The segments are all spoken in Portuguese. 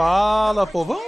Fala, povão!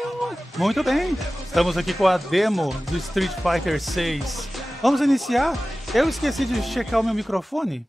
Muito bem, estamos aqui com a demo do Street Fighter 6. Vamos iniciar? Eu esqueci de checar o meu microfone,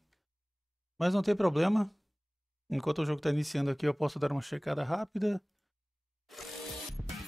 mas não tem problema. Enquanto o jogo está iniciando aqui, eu posso dar uma checada rápida.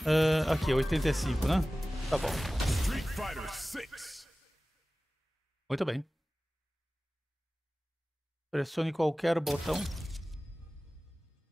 Uh, aqui, 85, né? Tá bom. Muito bem. Pressione qualquer botão.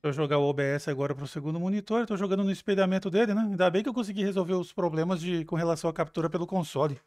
Vou jogar o OBS agora para o segundo monitor. Estou jogando no espelhamento dele, né? Ainda bem que eu consegui resolver os problemas de, com relação à captura pelo console.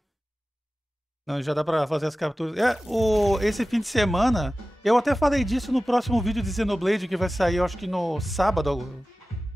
Não, já dá para fazer as capturas. É, o, esse fim de semana, eu até falei disso no próximo vídeo de Xenoblade, que vai sair, eu acho que no sábado,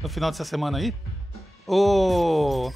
no final dessa semana aí. O...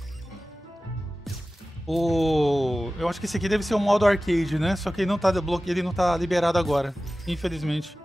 O... Eu acho que esse aqui deve ser o modo arcade, né? Só que ele não tá, ele não tá liberado agora, infelizmente.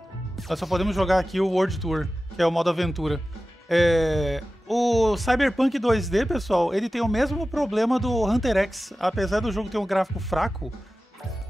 Nós só podemos jogar aqui o World Tour que é o modo aventura. É... O Cyberpunk 2D, pessoal, ele tem o mesmo problema do Hunter X. Apesar do jogo ter um gráfico fraco,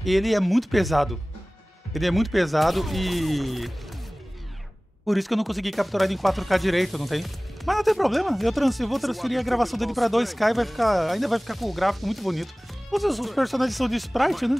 ele é muito pesado. Ele é muito pesado e... Por isso que eu não consegui capturar ele em 4K direito, não tem? Mas não tem problema, eu, trans... eu vou transferir a gravação dele pra 2K e vai ficar... ainda vai ficar com o gráfico muito bonito. Os, os personagens são de sprite, né?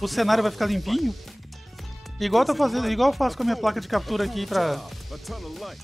O cenário vai ficar limpinho. Igual eu tô fazendo, igual eu faço com a minha placa de captura aqui pra...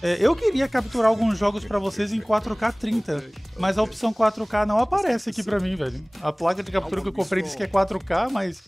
É, eu queria capturar alguns jogos pra vocês em 4K 30, mas a opção 4K não aparece aqui pra mim, velho. A placa de captura que eu comprei diz que é 4K, mas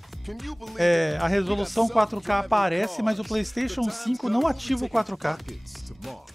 é, a resolução 4K aparece, mas o PlayStation 5 não ativa o 4K.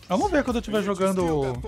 Vamos ver quando eu estiver jogando.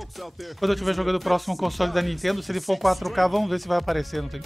Quando eu estiver jogando o próximo console da Nintendo, se ele for 4K, vamos ver se vai aparecer, não tem?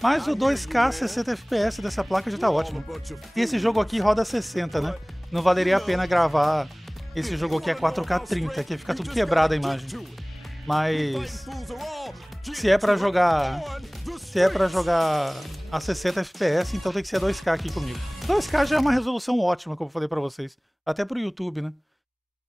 Mas o 2K 60 FPS dessa placa já tá ótimo. E esse jogo aqui roda 60, né? Não valeria a pena gravar esse jogo aqui é 4K 30, que fica tudo quebrado a imagem. Mas se é para jogar, se é para jogar a 60 FPS, então tem que ser 2K aqui comigo. 2K já é uma resolução ótima, como eu falei para vocês, até pro YouTube, né?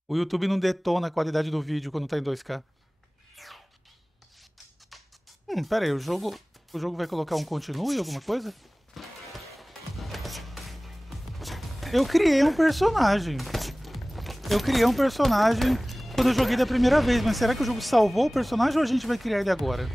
O YouTube não detona a qualidade do vídeo quando tá em 2K. Hum, pera aí, o jogo o jogo vai colocar um continue, alguma coisa? Eu criei um personagem. Eu criei um personagem quando eu joguei da primeira vez, mas será que o jogo salvou o personagem ou a gente vai criar ele agora?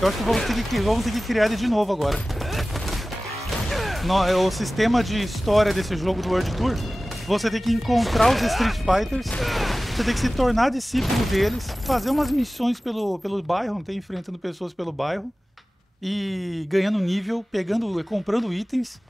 Eu acho que vamos ter que, vamos ter que criar ele de novo agora. No, é o sistema de história desse jogo do World Tour, você tem que encontrar os Street Fighters, você tem que se tornar discípulo deles, fazer umas missões pelo, pelo bairro, tem enfrentando pessoas pelo bairro, e ganhando nível, pegando, comprando itens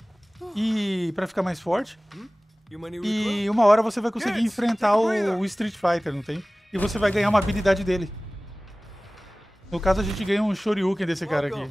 e para ficar mais forte. E uma hora você vai conseguir enfrentar o, o, Street Fighter, não tem? E você vai ganhar uma habilidade dele. No caso, a gente ganha um Shoryuken desse cara aqui.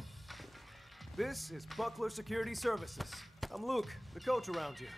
This is Buckler Security Services. I'm Luke, the coach around here.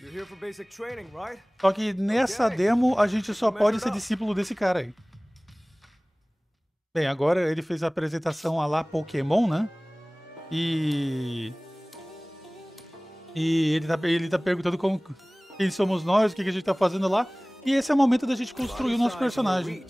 You're here for basic training, right? Só que nessa demo a gente só pode ser discípulo desse cara aí. Bem, agora ele fez a apresentação a lá Pokémon, né? E. E ele tá, ele tá perguntando como, quem somos nós, o que, que a gente tá fazendo lá. E esse é o momento da gente construir o nosso personagem.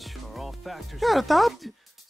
Cara, tá.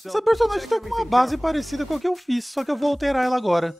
Essa personagem tá com uma base parecida com a que eu fiz, só que eu vou alterar ela agora.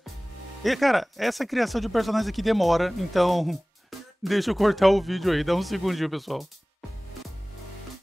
E, cara, essa criação de personagens aqui demora, então. Deixa eu cortar o vídeo aí, dá um segundinho, pessoal.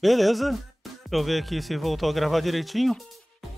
Beleza. Deixa eu ver aqui se voltou a gravar direitinho.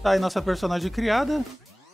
Tá aí nossa personagem criada.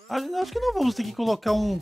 Acho que não vamos ter que colocar um,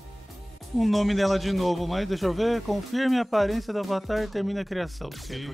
um nome nela de novo, mas deixa eu ver. Confirme a aparência do avatar e termine a criação. Sim.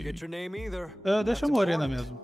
Uh, deixa a morena mesmo.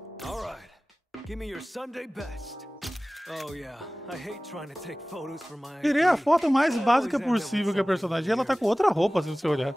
Tirei a foto mais básica possível que a personagem. Ela tá com outra roupa, se você olhar.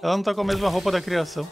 Ela não tá com a mesma roupa da criação.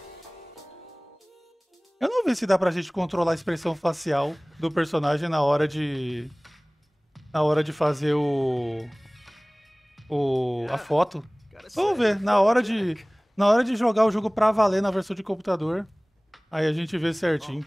Eu não vi se dá pra gente controlar a expressão facial do personagem na hora de. Na hora de fazer o. O. a foto. Vamos ver, na hora de. Na hora de jogar o jogo pra valer na versão de computador, aí a gente vê certinho.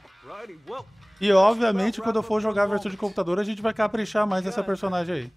E obviamente, quando eu for jogar a versão de computador, a gente vai caprichar mais nessa personagem aí.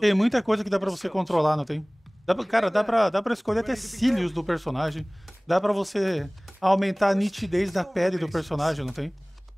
Tem muita coisa que dá pra você controlar, não tem? Dá pra, cara, dá pra, dá pra escolher até cílios do personagem. Dá pra você aumentar a nitidez da pele do personagem, não tem?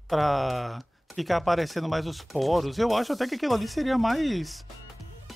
Pra ficar aparecendo mais os poros. Eu acho até que aquilo ali seria mais...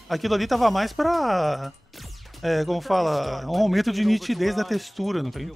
Aquilo ali tava mais pra... É, como fala, um aumento de nitidez da textura, não tem?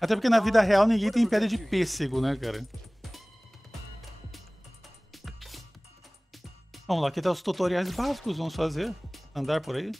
Até porque na vida real ninguém tem pele de pêssego, né, cara? Vamos lá, aqui tá os tutoriais básicos, vamos fazer. Andar por aí.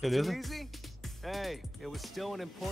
Beleza?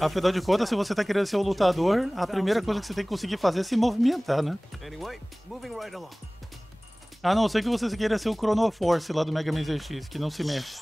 Afinal de contas, se você tá querendo ser um lutador, a primeira coisa que você tem que conseguir fazer é se movimentar, né? A não ser que você queira ser o Chrono Force lá do Mega Man ZX, que não se mexe.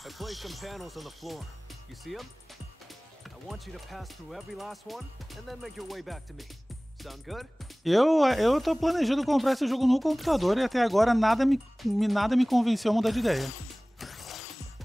Eu, eu tô planejando comprar esse jogo no computador e até agora nada me, nada me convenceu a mudar de ideia.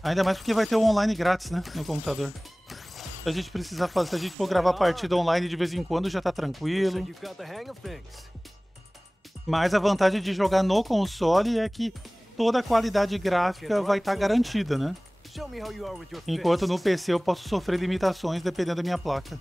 Ainda mais porque vai ter o online grátis, né, no computador. Se a gente precisar fazer, se a gente for gravar partida online de vez em quando, já tá tranquilo. Mas a vantagem de jogar no console é que toda a qualidade gráfica vai estar tá garantida, né? Enquanto no PC eu posso sofrer limitações dependendo da minha placa.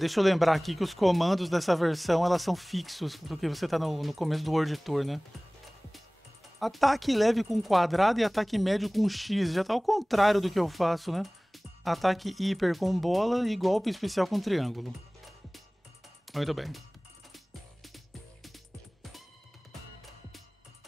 Deixa eu lembrar aqui que os comandos dessa versão elas são fixos do que você está no, no começo do World Tour, né? Ataque leve com quadrado e ataque médio com X. Já tá ao contrário do que eu faço, né? Ataque hiper com bola e golpe especial com triângulo. Muito bem.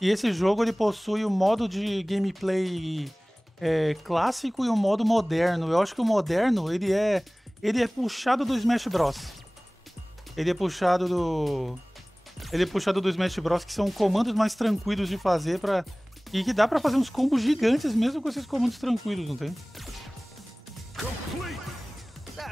E esse jogo ele possui o modo de gameplay é, clássico e o modo moderno. Eu acho que o moderno ele é ele é puxado do Smash Bros. Ele é puxado do ele é puxado do Smash Bros que são comandos mais tranquilos de fazer para e que dá para fazer uns combos gigantes mesmo com esses comandos tranquilos, não tem?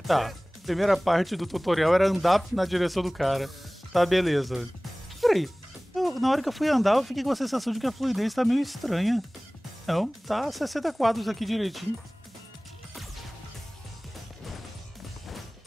Tá. Primeira parte do tutorial era andar na direção do cara. Tá, beleza. Peraí. Eu, na hora que eu fui andar, eu fiquei com a sensação de que a fluidez tá meio estranha. Não, tá 60 quadros aqui direitinho.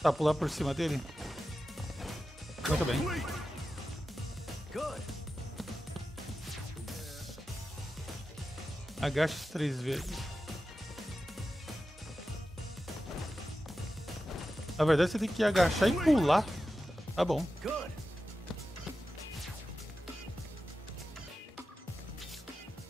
Tá, pular por cima dele? Muito bem. Agache três vezes. Na verdade, você tem que agachar e pular. Tá bom.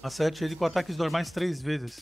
Acerte ele com ataques normais três vezes.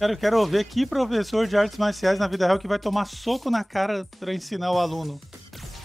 Quero, quero ver que professor de artes marciais na vida real que vai tomar soco na cara pra ensinar o aluno.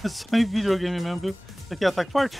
É só em videogame mesmo, viu? Isso aqui é ataque forte?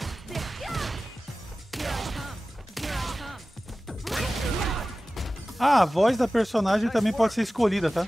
Ah, a voz da personagem também pode ser escolhida, tá?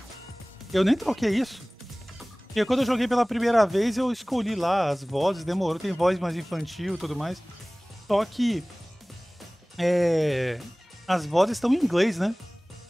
Eu nem troquei isso. Porque quando eu joguei pela primeira vez, eu escolhi lá as vozes, demorou, tem voz mais infantil e tudo mais. Só que é, as vozes estão em inglês, né?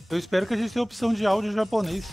Eu espero que a gente tenha opção de áudio japonês.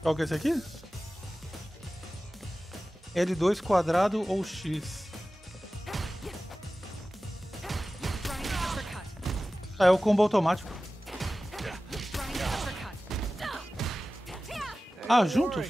Qual que é esse aqui? L2 quadrado ou X? Ah, é o combo automático. Ah, juntos?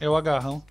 É o agarrão.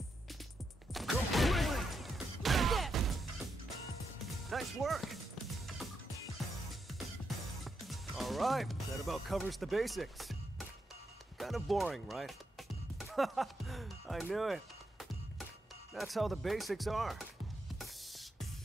Nice work. All right, that about covers the basics. Kind of boring, right? I knew it. That's how the basics are.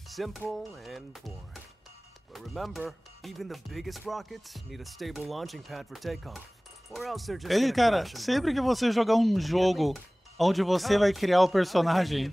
Simple and boring. But remember, even the biggest rockets need a stable launching pad for takeoff. Or else they're just Ele, cara, sempre que você jogar um jogo onde você vai criar o personagem.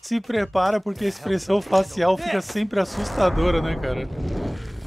Se prepara porque a expressão facial fica sempre assustadora, né, cara?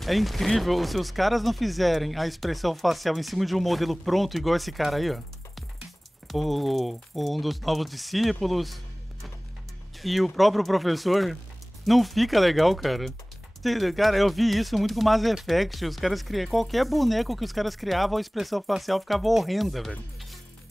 É incrível, se os caras não fizerem a expressão facial em cima de um modelo pronto, igual esse cara aí, ó. O, um dos novos discípulos e o próprio professor, não fica legal, cara. Cara, eu vi isso muito com Mass Effect. Os caras criam. Qualquer boneco que os caras criavam, a expressão facial ficava horrenda, velho.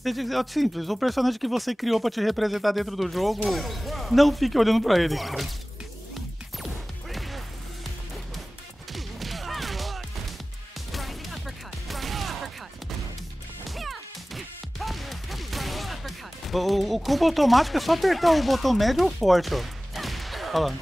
É simples, o personagem que você criou pra te representar dentro do jogo, não fique olhando pra ele, cara. O, o combo automático é só apertar o botão médio ou forte, ó. Olha lá.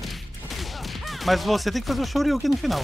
Mas você tem que fazer o Shoryuken no final.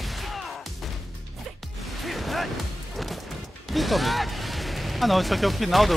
Ih, tomei. Ah não, isso aqui é o final do...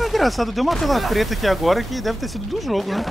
É engraçado, deu uma tela preta aqui agora que deve ter sido do jogo, né?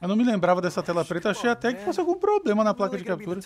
Eu não me lembrava dessa tela preta, achei até que fosse algum problema na placa de captura.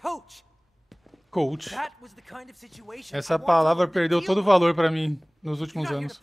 Coach. Essa palavra perdeu todo o valor pra mim nos últimos anos.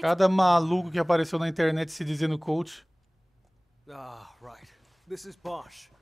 Cada maluco que apareceu na internet se dizendo coach. Ah,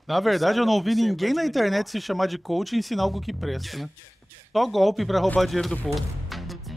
na verdade, eu não ouvi ninguém na internet se chamar de coach e ensinar algo que presta, né? Só golpe pra roubar dinheiro do povo.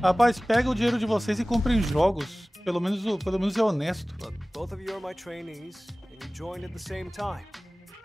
Rapaz, pega o dinheiro de vocês e comprem jogos. Pelo menos, pelo menos é honesto. Look, both of you are my trainees, and you joined at the same time.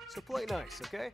So play nice, okay?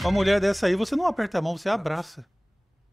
Uma mulher dessa aí, você não aperta a mão, você abraça.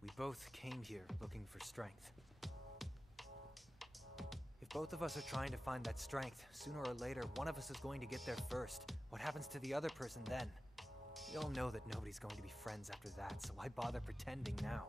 We both came here looking for strength. If both of us are trying to find that strength, sooner or later, one of us is going to get there first. What happens to the other person then? We all know that nobody's going to be friends after that, so why bother pretending now?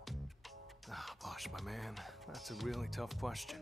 Ah, Bosh, my man, that's a really tough question.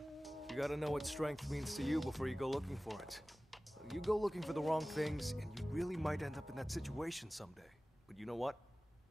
You gotta know what strength means to you before you go looking for it. You go looking for the wrong things, and you really might end up in that situation someday. But you know what?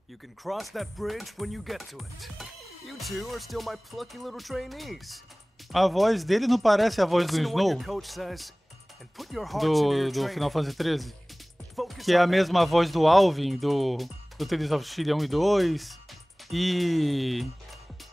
You can cross that bridge when you get to it. You two are still my plucky little trainees. A voz dele não parece a voz do Snow do, do Final Fantasy XIII? Que é a mesma voz do Alvin do, do Tales of Chile 1 e 2 e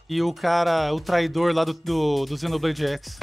e o cara, o traidor lá do, do, do Xenoblade X.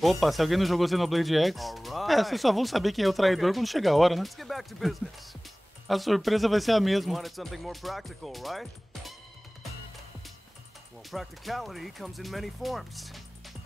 Opa, se alguém não jogou Xenoblade X, é, vocês só vão saber quem é o traidor quando chegar a hora, né? a surpresa vai ser a mesma.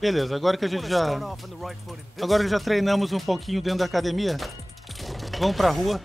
Beleza, agora que a gente já. Agora que já treinamos um pouquinho dentro da academia, vamos pra rua.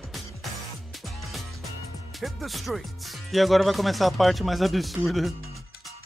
E agora vai começar a parte mais absurda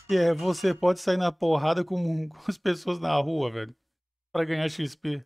que é você pode sair na porrada com, com as pessoas na rua, velho, para ganhar XP.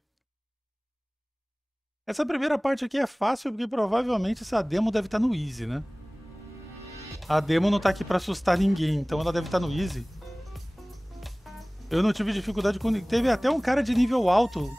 Essa primeira parte aqui é fácil porque provavelmente essa demo deve estar tá no easy, né? A demo não tá aqui para assustar ninguém, então ela deve estar tá no easy. Eu não tive dificuldade com. Teve até um cara de nível alto,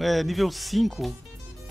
é, nível 5,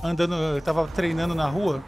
andando. tava treinando na rua.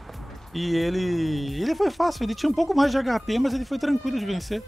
E ele. Ele foi fácil, ele tinha um pouco mais de HP, mas ele foi tranquilo de vencer.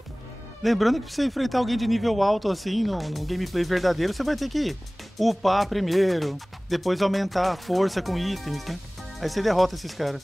Lembrando que pra você enfrentar alguém de nível alto assim, no, no, gameplay verdadeiro, você vai ter que upar primeiro, depois aumentar a força com itens, né? Aí você derrota esses caras.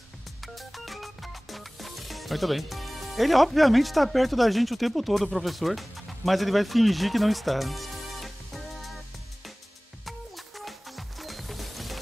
Muito bem. Ele obviamente está perto da gente o tempo todo, o professor, mas ele vai fingir que não está.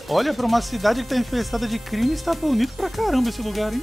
Olha, para uma cidade que está infestada de crime, está bonito pra caramba esse lugar, hein?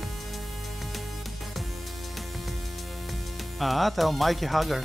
Ah, tá, o Mike Hagar.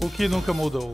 O que nunca mudou?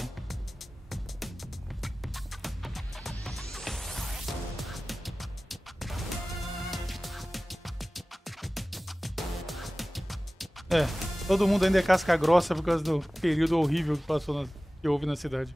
É, todo mundo ainda é casca grossa por causa do período horrível que passou na, que houve na cidade.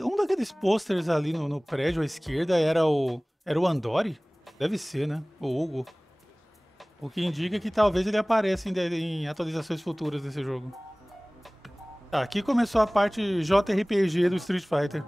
Um daqueles posters ali no, no, prédio à esquerda era o. Era o Andori? Deve ser, né? O Hugo. O que indica que talvez ele apareça em, em atualizações futuras desse jogo. Tá, aqui começou a parte JRPG do Street Fighter.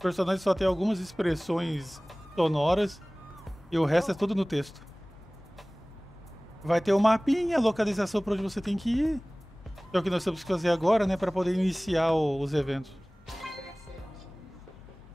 O personagem só tem algumas expressões sonoras e o resto é tudo no texto. Vai ter o um mapinha, a localização para onde você tem que ir. É o que nós temos que fazer agora, né? Para poder iniciar o, os eventos.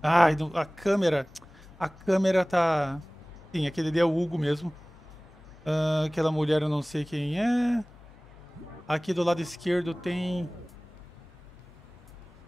Ai, a câmera... A câmera tá... Sim, aquele ali é o Hugo mesmo. Uh, aquela mulher eu não sei quem é. Aqui do lado esquerdo tem...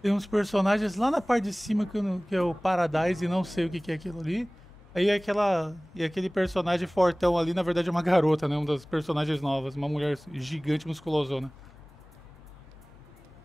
Tem uns personagens lá na parte de cima que, que é o Paradise e não sei o que, que é aquilo ali. Aí aquela, e aquele personagem fortão ali, na verdade é uma garota, né? Uma das personagens novas. Uma mulher gigante musculosona.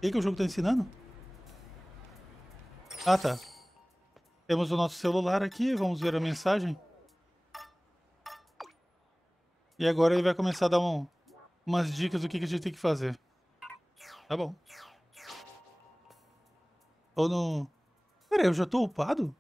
Que, que o jogo está ensinando? Ah, tá. Temos o nosso celular aqui, vamos ver a mensagem. E agora ele vai começar a dar um, umas dicas do que, que a gente tem que fazer. Tá bom. Ou não... Pera aí, eu já tô upado?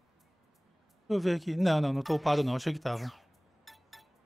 Deixa eu ver aqui. Não, não, não tô upado não, achei que tava.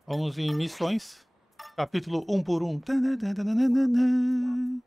Vamos em missões. Capítulo 1 um por 1. Um.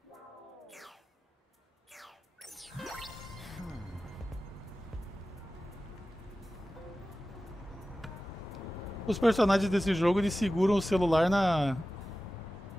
Os personagens desse jogo, eles seguram o celular na...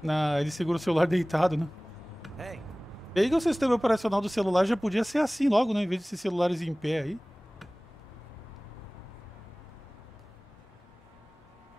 na eles seguram o celular deitado, né? Hey, E aí que o sistema operacional do celular já podia ser assim logo, né? Em vez de esses celulares em pé aí.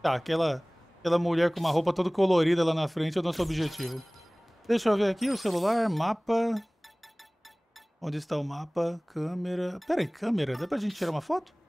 Tá, aquela, aquela mulher com uma roupa toda colorida lá na frente é o nosso objetivo. Deixa eu ver aqui o celular, mapa. Onde está o mapa? Câmera. Pera aí, câmera? Dá pra gente tirar uma foto?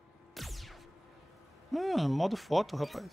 Ah, modo foto, rapaz.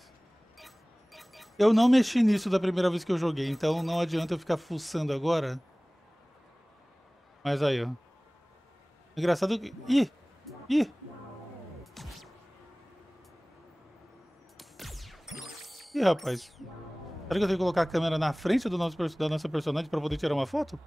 Eu não mexi nisso da primeira vez que eu joguei, então não adianta eu ficar fuçando agora. Mas aí, ó. Engraçado que... Ih! Ih! Ih, rapaz. Será que eu tenho que colocar a câmera na frente do nosso, da nossa personagem pra poder tirar uma foto?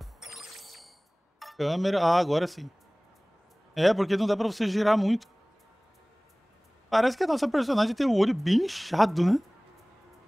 Câmera... Ah, agora sim. É, porque não dá pra você girar muito. Parece que a nossa personagem tem o olho bem inchado, né?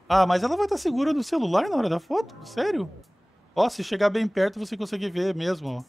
Ah, mas ela vai estar segura no celular na hora da foto? Sério? Ó, se chegar bem perto você consegue ver mesmo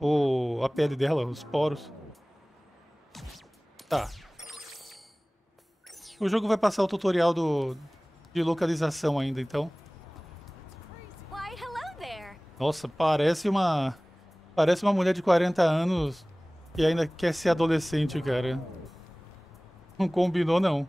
o, a pele dela, os poros. Tá. O jogo vai passar o tutorial do, de localização ainda, então. Nossa, parece uma. Parece uma mulher de 40 anos que ainda quer ser adolescente, cara. Não combinou, não.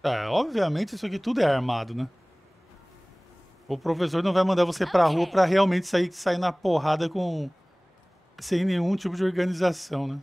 Tá, obviamente isso aqui tudo é armado, né? O professor não vai mandar você pra rua pra realmente sair, sair na porrada com. sem nenhum tipo de organização, né?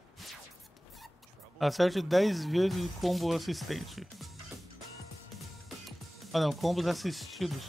Acerte 10 vezes o combo assistente. Ah não, combos assistidos.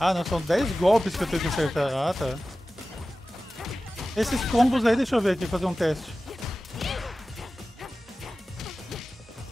Ah não, são 10 golpes que eu tenho que acertar. Ah tá. Esses combos aí, deixa eu ver aqui, fazer um teste.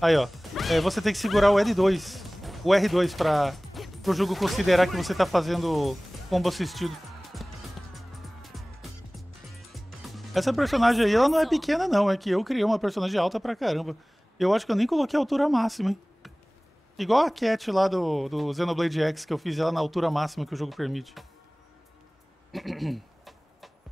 Aí ó, é, você tem que segurar o L2, o R2 pra o jogo considerar que você tá fazendo combo assistido. Essa personagem aí, ela não é pequena não, é que eu criei uma personagem alta pra caramba. Eu acho que eu nem coloquei a altura máxima, hein. Igual a Cat lá do, do Xenoblade X, que eu fiz ela na altura máxima que o jogo permite.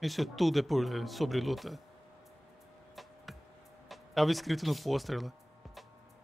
Isso tudo é por, é sobre luta. Tava escrito no pôster lá.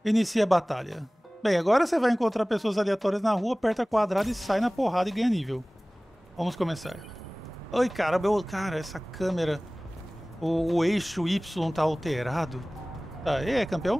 Inicia a batalha. Bem, agora você vai encontrar pessoas aleatórias na rua, aperta quadrado e sai na porrada e ganha nível. Vamos começar. Oi, cara, meu, cara, essa câmera. O, o eixo Y tá alterado. Tá, e aí, campeão?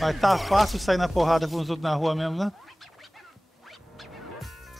Mas tá fácil sair na porrada com os outros na rua mesmo, né?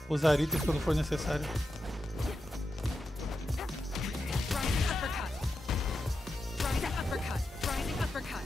Usar itens quando for necessário.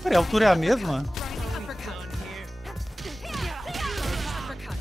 Peraí, a altura é a mesma?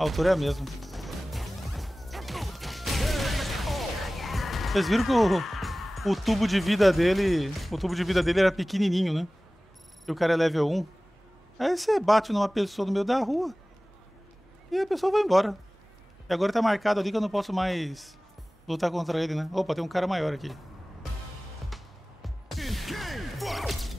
A altura é a mesma. Vocês viram que o, o tubo de vida dele. O tubo de vida dele era pequenininho, né? E o cara é level 1. Aí você bate numa pessoa no meio da rua. E a pessoa vai embora. E agora tá marcado ali que eu não posso mais lutar contra ele, né? Opa, tem um cara maior aqui.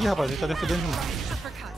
Ih, rapaz, ele tá defendendo demais.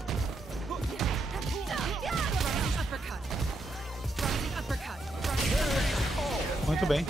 Muito bem.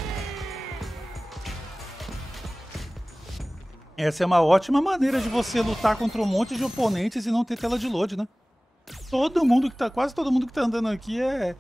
Essa é uma ótima maneira de você lutar contra um monte de oponentes e não ter tela de load, né? Todo mundo que tá. Quase todo mundo que tá andando aqui é.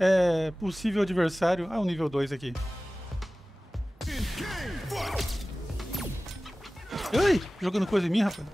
É possível adversário. Ah, o nível 2 aqui. Ai, jogando coisa em mim, rapaz.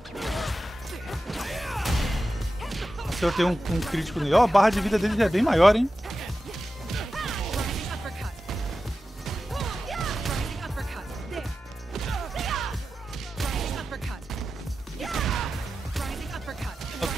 Acertei um, um crítico nele. Ó, a barra de vida dele já é bem maior, hein?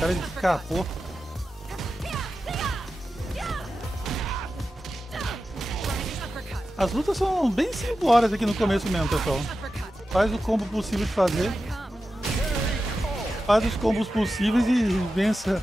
Cara escapou. As lutas são bem simplórias aqui no começo mesmo, pessoal. Faz o combo possível de fazer. Faz os combos possíveis e vença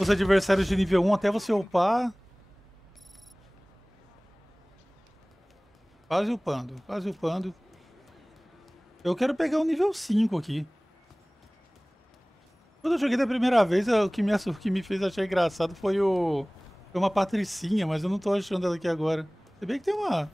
os adversários de nível 1 até você upar. Quase upando, quase upando. Eu quero pegar o nível 5 aqui. Quando eu joguei da primeira vez, o que me, o que me fez achar engraçado foi o. Foi uma patricinha, mas eu não tô achando ela aqui agora. Se bem que tem uma.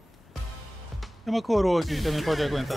Tem uma coroa aqui que também pode aguentar.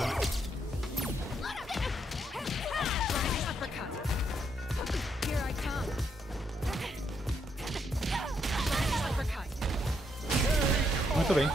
Muito bem.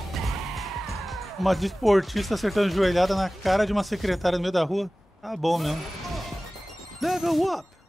Uma desportista acertando joelhada na cara de uma secretária no meio da rua. Tá bom mesmo. Level up!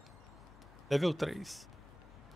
Level 3.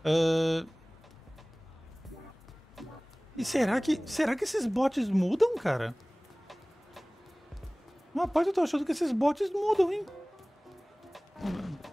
Ah, E será que. Será que esses bots mudam, cara? Rapaz, eu tô achando que esses bots mudam, hein?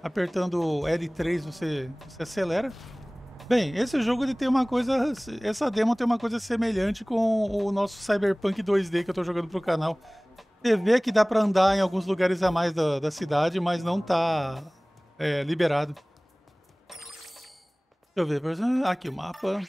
Apertando L3 você, você acelera. Bem, esse jogo ele tem uma coisa. Essa demo tem uma coisa semelhante com o nosso Cyberpunk 2D que eu tô jogando pro canal. Você vê que dá pra andar em alguns lugares a mais da, da cidade, mas não tá é, liberado. Eu ver, exemplo, aqui o mapa.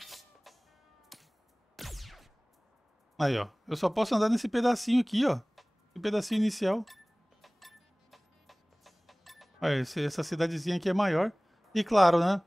Aí, ó. Eu só posso andar nesse pedacinho aqui, ó. Esse pedacinho inicial. Esse- essa cidadezinha aqui é maior. E claro, né?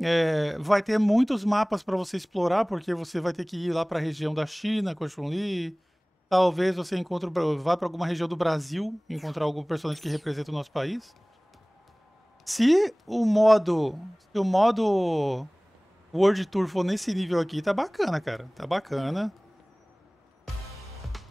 é, vai ter muitos mapas para você explorar, porque você vai ter que ir lá para a região da China, com a Chun-Li. Talvez você encontre, vá para alguma região do Brasil, encontrar algum personagem que representa o nosso país. Se o modo, se o modo World Tour for nesse nível aqui, tá bacana, cara. Tá bacana.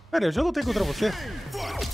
Pera eu já lutei contra você?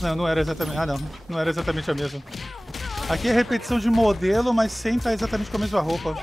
Não, não era exatamente. Ah, não. Não era exatamente a mesma. Aqui é repetição de modelo, mas sem estar exatamente com a mesma roupa.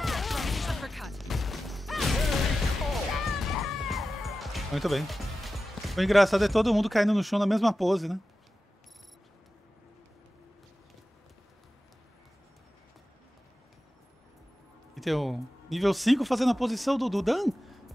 Muito bem. O engraçado é todo mundo caindo no chão na mesma pose, né? O nível 5 fazendo a posição do Dudan.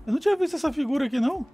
Eu não tinha visto essa figura aqui, não.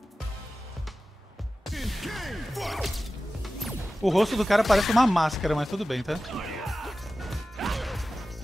O rosto do cara parece uma máscara, mas tudo bem, tá?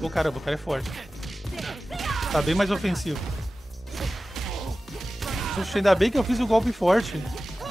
Ô caramba, o cara é forte. Tá bem mais ofensivo. Puxa, ainda bem que eu fiz o golpe forte.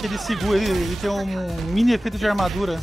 Ele segura, ele, ele tem um mini efeito de armadura.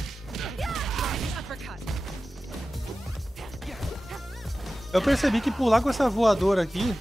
Eu percebi que pular com essa voadora aqui.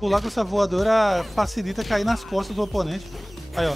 Pular com essa voadora facilita cair nas costas do oponente. Aí, ó.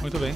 Muito bem.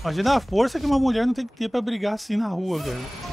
Imagina a força que uma mulher não tem que ter pra brigar assim na rua, velho.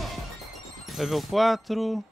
Level 4.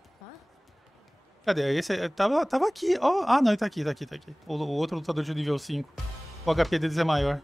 Cadê? Esse é- tava, tava aqui. ó. ah, não, ele tá aqui, tá aqui, tá aqui. O, o outro lutador de nível 5. O HP deles é maior.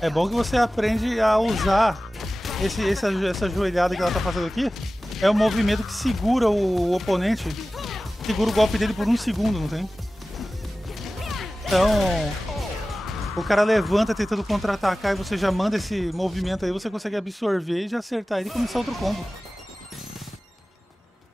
É bom que você aprende a usar esse, essa, essa joelhada que ela tá fazendo aqui. É o movimento que segura o, oponente. Segura o golpe dele por um segundo, não tem? Então, o cara levanta tentando contra-atacar e você já manda esse movimento aí, você consegue absorver e já acertar ele e começar outro combo.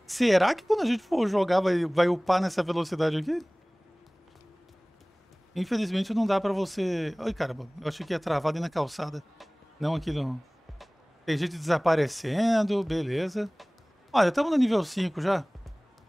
Será que quando a gente for jogar vai, vai upar nessa velocidade aqui? Infelizmente não dá pra você... Ai, caramba, eu achei que ia travar ali na calçada. Não aqui no... Tem gente desaparecendo, beleza. Olha, estamos no nível 5 já.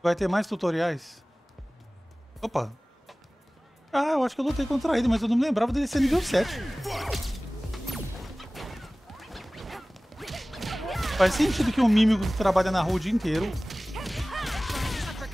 Vai ter mais tutoriais. Opa. Ah, eu acho que eu lutei contra ele, mas eu não me lembrava dele ser nível 7. Faz sentido que um mímico que trabalha na rua o dia inteiro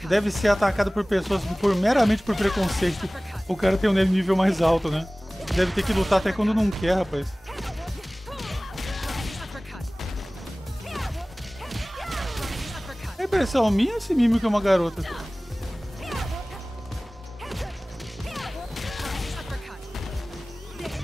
deve ser atacado por pessoas por meramente por preconceito. O cara tem um nível mais alto, né? Deve ter que lutar até quando não quer, rapaz. impressão ou esse mimo que é uma garota?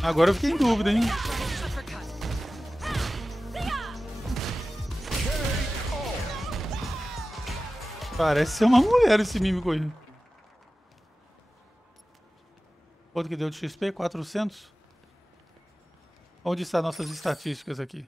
Agora eu fiquei em dúvida, hein? Parece ser uma mulher esse mímico aí. Quanto que deu de XP? 400? Onde estão nossas estatísticas aqui?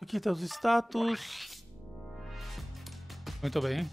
Aqui estão os status. Muito bem.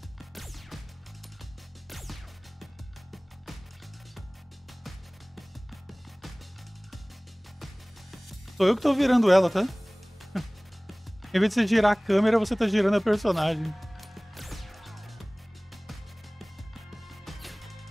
Sou eu que tô virando ela, tá? em vez de você girar a câmera, você tá girando a personagem.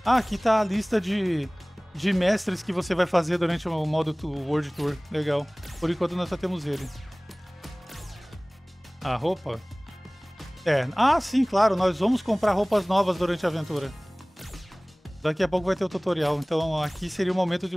Ah, aqui tá a lista de, de mestres que você vai fazer durante o modo World Tour. Legal. Por enquanto nós só temos ele. A roupa? É. Ah, sim, claro. Nós vamos comprar roupas novas durante a aventura. Daqui a pouco vai ter o tutorial. Então aqui seria o momento de...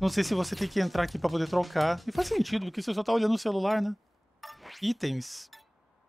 Não sei se você tem que entrar aqui pra poder trocar. E faz sentido, porque você só tá olhando o celular, né? Itens.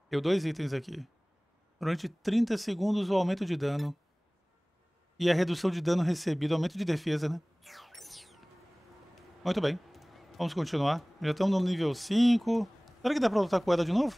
Tem dois itens aqui. Durante 30 segundos o aumento de dano. E a redução de dano recebido, aumento de defesa, né? Muito bem. Vamos continuar. Já estamos no nível 5. Será que dá pra lutar com ela de novo?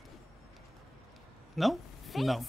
Não? Não.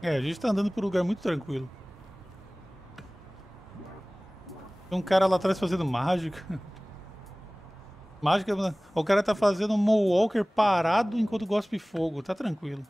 É, a gente tá andando por um lugar muito tranquilo. Tem um cara lá atrás fazendo mágica. Mágica, o cara tá fazendo um Moonwalker parado enquanto gospe fogo. Tá tranquilo.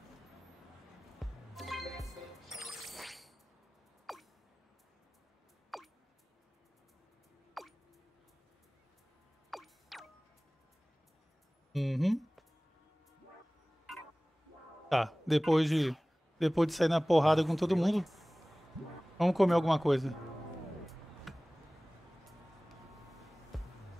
Tá, depois de depois de sair na porrada com todo mundo, vamos comer alguma coisa.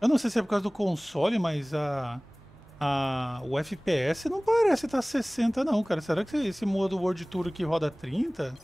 Eu não sei se é por causa do console, mas a, a o FPS não parece estar 60 não, cara. Será que esse modo World Tour aqui roda 30?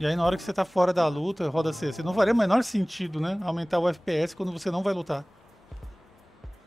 E aí na hora que você tá fora da luta, roda 60. Não faria o menor sentido, né? Aumentar o FPS quando você não vai lutar.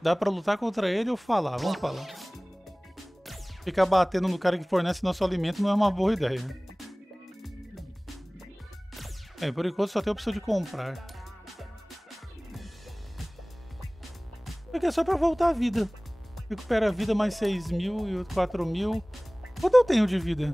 Dá pra lutar contra ele ou falar? Vamos falar. Ficar batendo no cara que fornece nosso alimento não é uma boa ideia. É, por enquanto só tem a opção de comprar. Porque é só pra voltar a vida. Recupera a vida mais 6 mil e outro 4 mil. Quanto eu tenho de vida?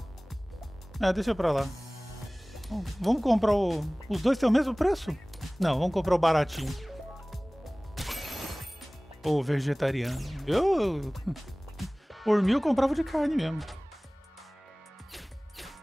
Ah, deixa pra lá. Vamos comprar o... Os dois têm o mesmo preço? Não, vamos comprar o baratinho. O vegetariano. Eu... Por mil eu comprava de carne mesmo.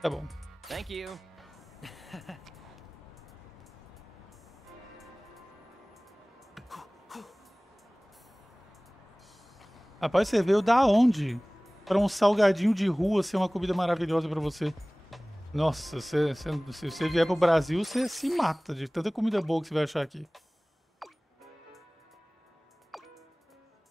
Tá bom. Thank you. Rapaz, você veio da onde? Pra um salgadinho de rua ser uma comida maravilhosa pra você. Nossa, você- você- se você vier pro Brasil, você se mata de tanta comida boa que você vai achar aqui.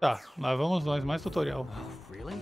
Tá, lá vamos nós, mais tutorial. Oh, really?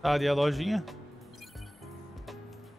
Tá ali a lojinha.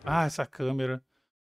Ah, essa câmera.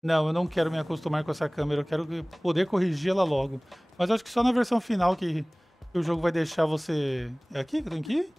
Não, eu não quero me acostumar com essa câmera. Eu quero que- poder corrigi-la logo. Mas acho que só na versão final que, que o jogo vai deixar você... É aqui que eu tenho que ir?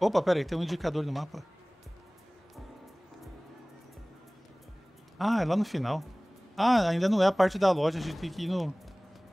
Opa, pera aí. Tem um indicador no mapa. Ah, é lá no final. Ah, ainda não é a parte da loja. A gente tem que ir no...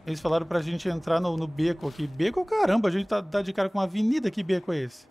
Eles falaram pra gente entrar no, no beco aqui. Beco, caramba. A gente tá, tá de cara com uma avenida. Que beco é esse?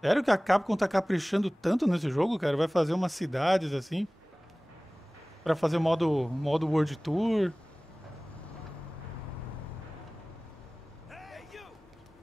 Sério que a Capcom tá caprichando tanto nesse jogo, cara? Vai fazer umas cidades assim? Pra fazer modo, modo World Tour?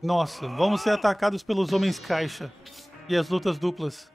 Nossa, vamos ser atacados pelos homens caixa. E as lutas duplas.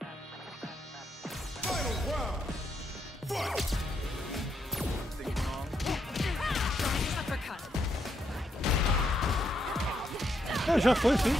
É, já foi, sim.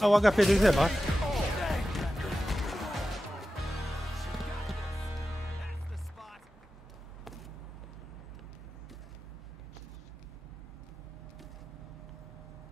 Ah, o HP deles é baixo.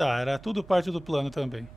Tá, era tudo parte do plano também.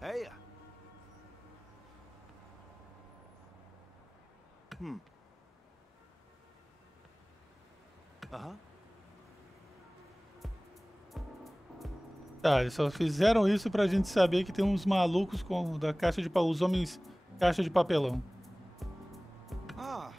Hey. Hum. Aham. Tá, eles só fizeram isso pra gente saber que tem uns malucos com, da caixa de pau, os homens caixa de papelão. Ah,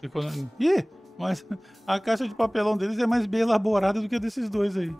Ficou. Ih, mas a caixa de papelão deles é mais bem elaborada do que a desses dois aí.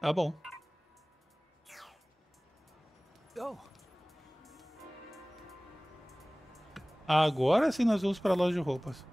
Tá bom. Agora sim nós vamos para a loja de roupas.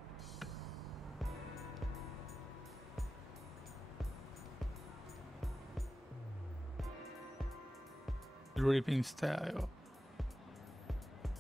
Dripping Style.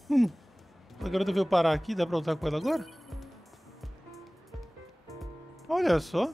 Hum. A garota veio parar aqui, dá pra lutar com ela agora? Olha só.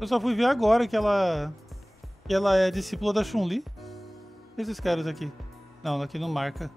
Eu só fui ver agora que ela. que ela é discípula da Chun-Li. Esses caras aqui. Não, aqui não marca.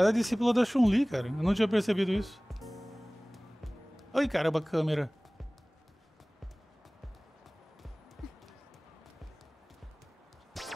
Ela é discípula da Chun-Li, cara. Eu não tinha percebido isso. Ai, caramba, câmera.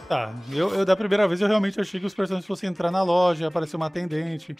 Tá, eu, eu da primeira vez eu realmente achei que os personagens fossem entrar na loja, aparecer uma atendente.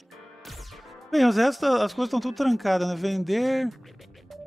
Bem, os restos, as coisas estão tudo trancadas, né? Vender,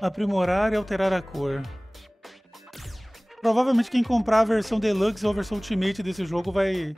aprimorar e alterar a cor. Provavelmente quem comprar a versão Deluxe ou a versão Ultimate desse jogo vai,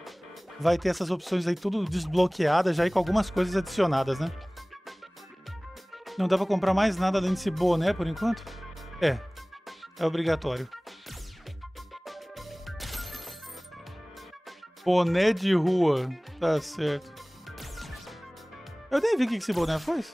vai ter essas opções aí tudo desbloqueadas já e com algumas coisas adicionadas, né? Não dá pra comprar mais nada além desse boné por enquanto? É, é obrigatório. Boné de rua, tá certo. Eu nem vi o que esse boné faz.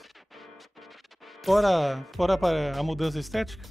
Fora, fora para a mudança estética.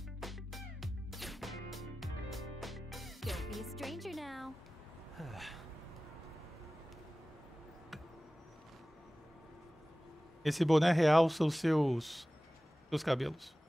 Esse boné real são seus seus cabelos.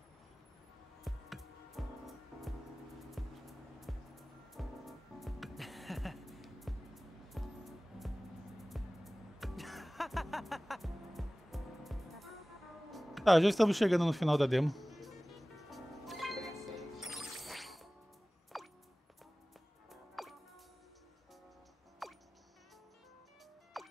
Tá, já estamos chegando no final da demo.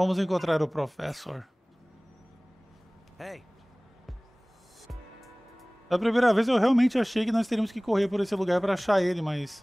Vamos encontrar o Professor. Hey, Da primeira vez eu realmente achei que nós teríamos que correr por esse lugar para achar ele, mas.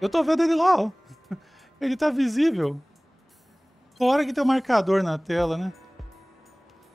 Eu tô vendo ele lá, ó. Ele tá visível. Fora que tem um marcador na tela, né?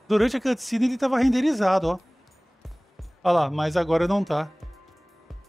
Durante a cutscene ele tava renderizado, ó. Olha lá, mas agora não tá.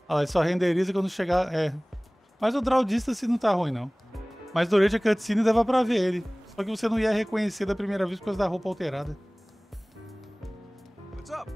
Olha lá, ele só renderiza quando chegar. É. Mas o draw distance não tá ruim, não. Mas durante a cutscene dava pra ver ele. Só que você não ia reconhecer da primeira vez por causa da roupa alterada. what's up?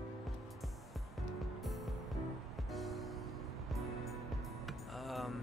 um,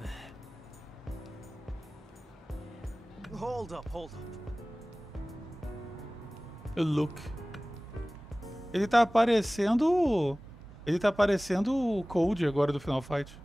Hold up, hold up. Luke. Ele tá aparecendo. Ele tá aparecendo o Code agora do Final Fight.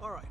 All right.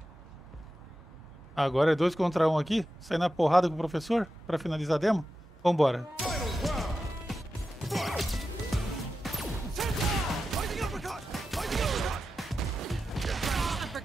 Agora é dois contra um aqui? Sair na porrada com o professor pra finalizar a demo? Vambora.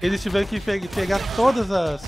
Eles tiveram que pe- pegar todas as,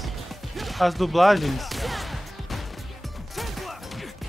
as dublagens.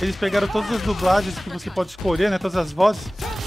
Eles pegaram todas as dublagens que você pode escolher, né? Todas as vozes.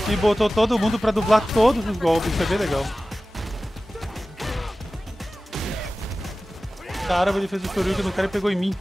E botou todo mundo pra dublar todos os golpes. Isso é bem legal. Caramba, ele fez o Shoryuken no cara e pegou em mim.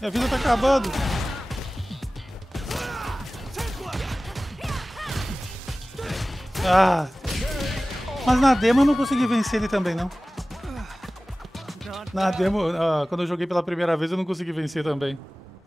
Minha vida tá acabando. Ah. Mas na demo eu não consegui vencer ele também, não. Na demo, ah, quando eu joguei pela primeira vez, eu não consegui vencer também.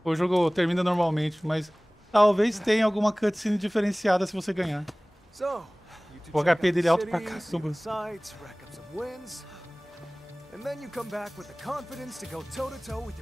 O jogo termina normalmente, mas talvez tenha alguma cutscene diferenciada se você ganhar. O HP dele é alto pra your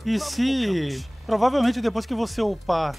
E se provavelmente depois que você upar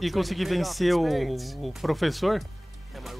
e conseguir vencer o, o professor,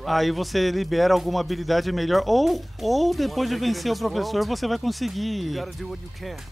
aí você libera alguma habilidade melhor. Ou, ou depois de vencer o professor, você vai conseguir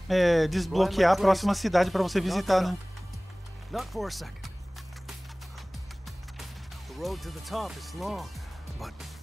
é, desbloquear a próxima cidade pra você visitar, né? The road to the top is long, but you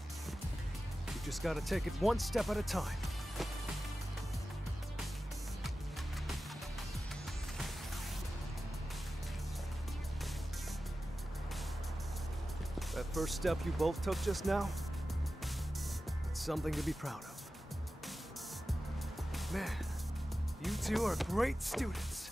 just gotta take it one step at a time. That first step you both took just now, it's something to be proud of. Man, you two are great students.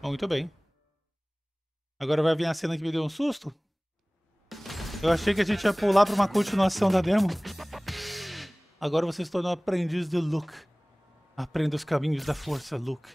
Muito bem. Agora vai vir a cena que me deu um susto. Eu achei que a gente ia pular pra uma continuação da demo. Agora você se tornou aprendiz de Luke. Aprenda os caminhos da força, Luke.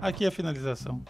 Aqui é a finalização.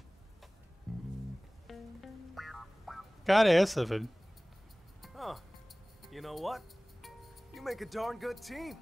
Cara, é essa, velho. Huh. You know what? You make a darn good team.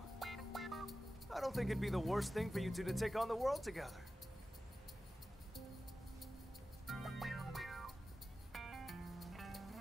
I don't think it'd be the worst thing for you two to take on the world together.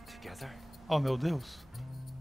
Together? Oh, meu Deus.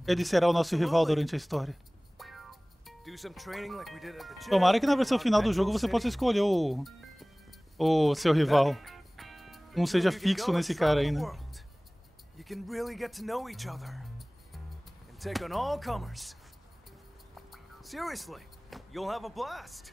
Ele será o nosso rival durante a história. Tomara que na versão final do jogo você possa escolher o, o seu rival. Um seja fixo nesse cara né? world. You can really get to know each other and take on all comers. Seriously, you'll have a blast.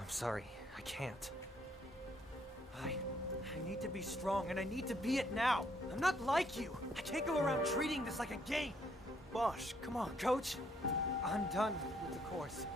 I'm sorry, I can't. I. I need to be strong, and I need to be it now. I'm not like you. I can't go around treating this like a game. Bosh, come on. Coach, I'm done with the course.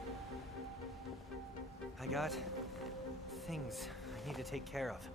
I got things I need to take care of.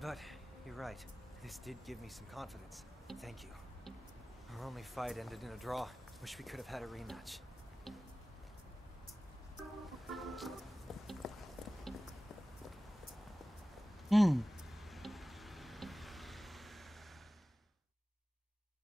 But you're right. This did give me some confidence. Thank you. Our only fight ended in a draw. Wish we could have had a rematch. Hum.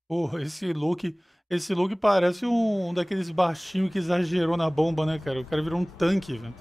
Porra, esse look. Esse look parece um daqueles baixinhos que exagerou na bomba, né, cara? O cara virou um tanque, velho.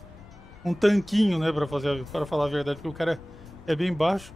Um tanquinho, né, pra, fazer, para falar a verdade, porque o cara é bem baixo.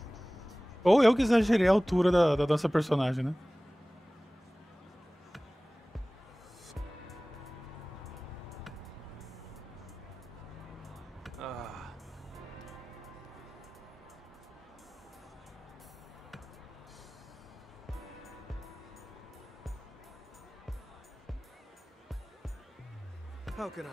Ou eu que exagerei a altura da, da nossa personagem, né?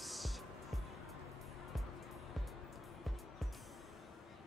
This?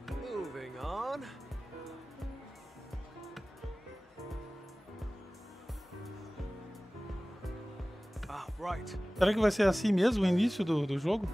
Moving on. Ah, right. Será que vai ser assim mesmo o início do, do jogo?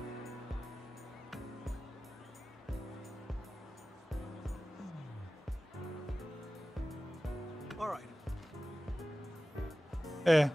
É.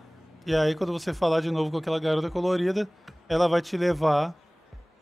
E aí quando você falar de novo com aquela garota colorida, ela vai te levar.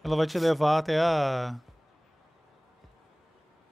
Ela vai te levar até a.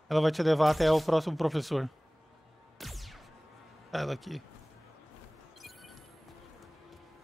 Ela vai te levar até o próximo professor. Ela aqui.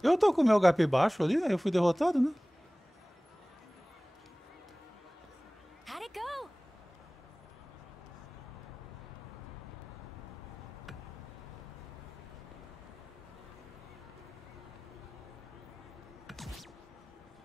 Eu tô com meu HP baixo ali, né? Eu fui derrotado, né?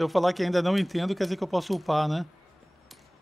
Se eu falar que ainda não entendo, quer dizer que eu posso upar, né?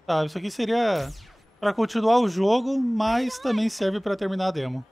Tá, isso aqui seria pra continuar o jogo, mas também serve pra terminar a demo.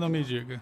Não me diga.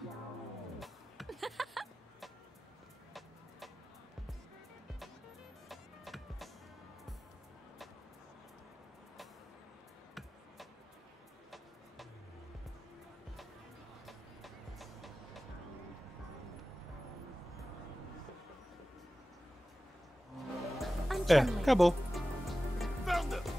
É, acabou.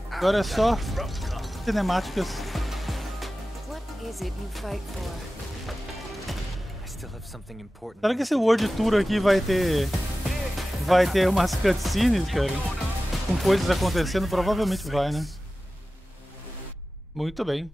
Agora é só cinemáticas. What is it you fight for? Será que esse World Tour aqui vai ter. Vai ter umas cutscenes, cara? Com coisas acontecendo? Provavelmente vai, né? Muito bem.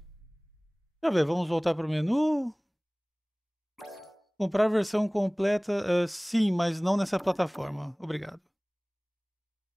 Eu ver, vamos voltar pro menu. Comprar a versão completa? eh, sim, mas não nessa plataforma. Obrigado.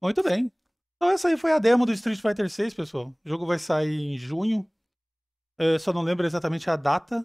Muito bem. Então essa aí foi a demo do Street Fighter 6, pessoal. O jogo vai sair em junho. Eh, só não lembro exatamente a data.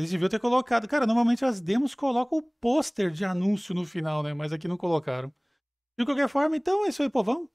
Eles deviam ter colocado. Cara, normalmente as demos colocam o pôster de anúncio no final, né? Mas aqui não colocaram. De qualquer forma, então é isso aí, povão.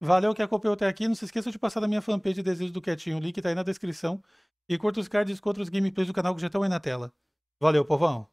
Valeu que acompanhou até aqui. Não se esqueça de passar na minha fanpage de Desejo do Quietinho. O link tá aí na descrição. E curta os cards contra os gameplays do canal que já estão aí na tela. Valeu, povão.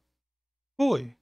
Fui.